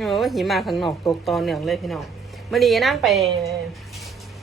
โอ้หิมะข้างนอกตกตอนเหนืองเลยพี่น้องมื่อนี้นั่งไป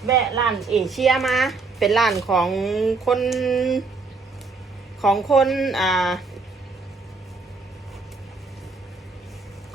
แวะร้านเอเชียมา เป็นร้านของคนของคนอ่า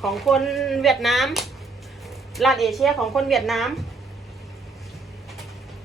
ของคนเวียดนามร้านเอเชียของคนเวียดนาม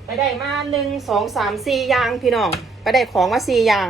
ไปได้มาหนึ่งสองสามสี่อย่างพี่น้อง ไปได้ของมาสี่อย่าง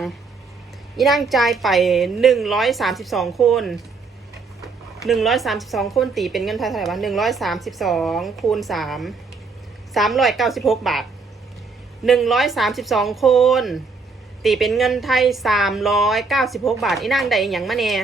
อีนั่งจ่ายไปหนึ่งร้อยสามสิบสองคน หนึ่งร้อยสามสิบสองคนตีเป็นเงินไทยเท่าไหร่วะหนึ่งร้อยสามสิบสองคูณสามสามร้อยเก้าสิบหกบาทหนึ่งร้อยสามสิบสองคนตีเป็นเงินไทยสามร้อยเก้าสิบหกบาท อีนั่งได้อย่างมาเนี่ย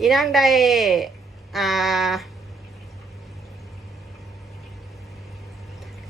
อีนั่งได้อ่า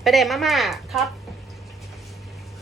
ไปได้มาม่าครับ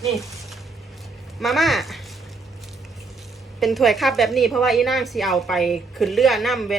นี่ มาม่า เป็นถ้วยคับแบบนี้ เพราะว่าอีนางสิเอาไปขึ้นเรือน้ำเว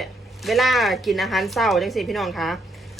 เวลากินอาหารเช้าจังสิพี่น้องคะ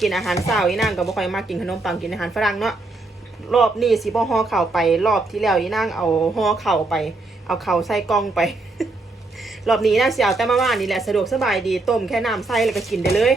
กินอาหารเช้าอีนางก็บ่ค่อยมากินขนมปังกินอาหารฝรั่งเนาะรอบนี้สิบ่ห่อเข่าไป รอบที่แล้วอีนางเอาห่อเข่าไป เอาเข่าใส่กล่องไป รอบนี้น่าสิเอาแต่มาม่านี่แหละสะดวกสบายดีต้มแค่น้ำใส่แล้วก็กินได้เลย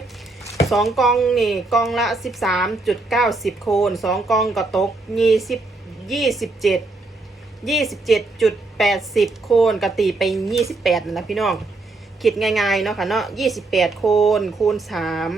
สองกล่องนี่กล่องละสิบสามจุดเก้าสิบโคนสองกล่องก็ตกยี่สิบยี่สิบเจ็ด ยี่สิบเจ็ดจุดแปดสิบโคนก็ตีไปยี่สิบแปดนะพี่น้องคิดง่ายๆเนาะค่ะเนาะยี่สิบแปดโคนคูณสาม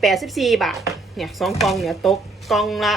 แปดสิบสี่บาท เนี่ยสองกล่องเนี่ยตกกล่องละ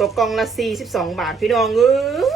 ตกกล่องละสี่สิบสองบาท พี่น้องเอ้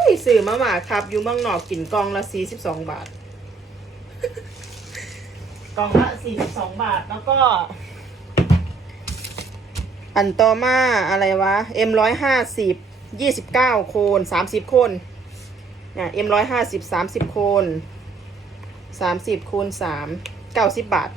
ยซื้อมาหมาครับ อยู่เมืองนอกกินกล่องละสี่สิบสองบาทกล่องละสี่สิบสองบาทแล้วก็ อันต่อมาอะไรวะ M ร้อยห้าสิบ ยี่สิบเก้าโคนสามสิบโคนเนี่ย M ร้อยห้าสิบสามสิบโคนสามสิบคูณสามเก้าสิบบาท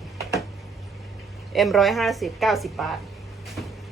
M ร้อยห้าสิบเก้าสิบบาท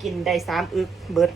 กินได้สามอึกเบิด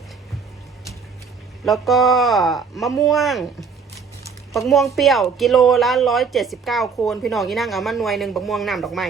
แล้วก็มะม่วงบักม่วงเปรี้ยวกิโลละร้อยเจ็ดสิบเก้าโคนพี่น้องที่นั่งเอามาหน่วยหนึ่งบักม่วงน้ำดอกไม้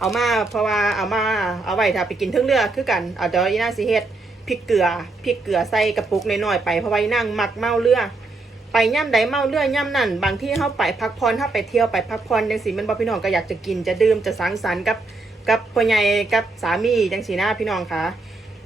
เอามาเพราะว่าเอามาเอาไว้ถ้าไปกินเทั้งเรือคือกันเอาเดี๋ยวอีนั่งสิเฮ็ด พริกเกลือพริกเกลือใส่กระปุกน้อยๆไปเพราะว่าอีนั่งมักเมาเรือไปย่ำใดเมาเรือย่ำนั่นบางที่เข้าไปพักผ่อนถ้าไปเที่ยวไปพักผ่อนจังสีมันบอกพี่น้องก็อยากจะกินจะดื่มจะสังสรรค์กับกับพ่อใหญ่กับสามีจังสีหน้าพี่น้องคะ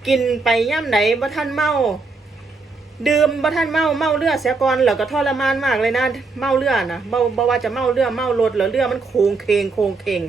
กินไปย่ำไหนบ่ท่านเมา ดื่มบ่ท่านเมาเมาเรือดเสียก่อนแล้วก็ทรมานมากเลยนะเมาเรือดนะเมาบ่ว่าจะเมาเรือดเมารถหรือเรือดมันโค้งเคงโค้งเคง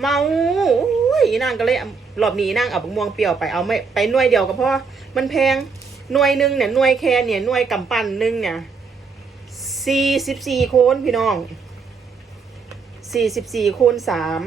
เมาโอ้ยนางก็เลยรอบหนีนางเอาบักม่วงเปรี้ยวไปเอาไม่ไปหน่วยเดียวก็พอมันแพงหน่วยหนึ่งเนี่ยหน่วยแค่เนี่ยหน่วยกำปั้นหนึ่งเนี่ยสี่สิบสี่โคนพี่น้องสี่สิบสี่คูณสาม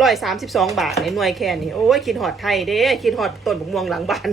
ร้อยสามสิบสองบาทในหน่วยแค่นี้โอ้ยคิดหอดไทยเด้คิดหอดต้นบกม่วงหลังบ้าน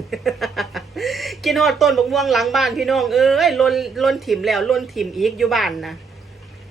กินฮอดต้นบกม่วงหลังบ้านพี่น้องเอ้ยล้นล้นถิ่มแล้วล้นถิ่มอีกอยู่บ้านนะ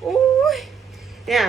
โอ้ยเนี่ย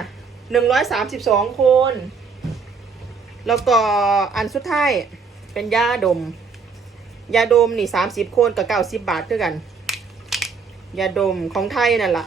หนึ่งร้อยสามสิบสองคน แล้วก็อันสุดท้ายเป็นยาดม ยาดมนี่สามสิบคนกับเก้าสิบบาทด้วยกัน ยาดมของไทยนั่นแหละ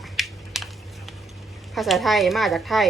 ภาษาไทยมาจากไทย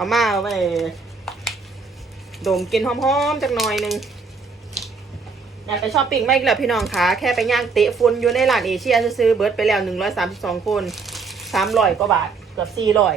เอามาไว้ดมกินหอมๆจักหน่อยหนึ่งอยากไปชอปปิ้งไม่อีกแล้วพี่น้องคะแค่ไปย่างเตะฟุนอยู่ในร้านเอเชียซื้อเบิร์ดไปแล้วหนึ่งร้อยสามสิบสองคนสามร้อยกว่าบาทเกือบสี่ร้อย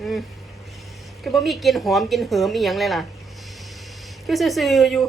อืมคือบ่มีกินหอมกินเหิมอีหยังเลยล่ะ คือซื่อๆอยู่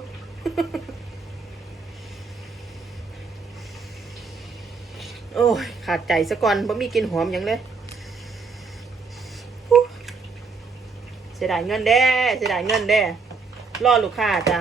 โอ้ย ขาดใจซะก่อนบ่มีกินหอมอย่างเลยเสียดายเงินแด้เสียดายเงินแด้รอลูกค้าจ้ะ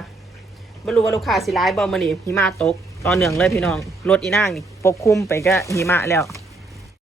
ไม่รู้ว่าลูกค้าสิร้ายบ่มานี่หิมะตกตอนเหนืองเลยพี่น้องรถอีนางนี่ปกคลุมไปก็หิมะแล้ว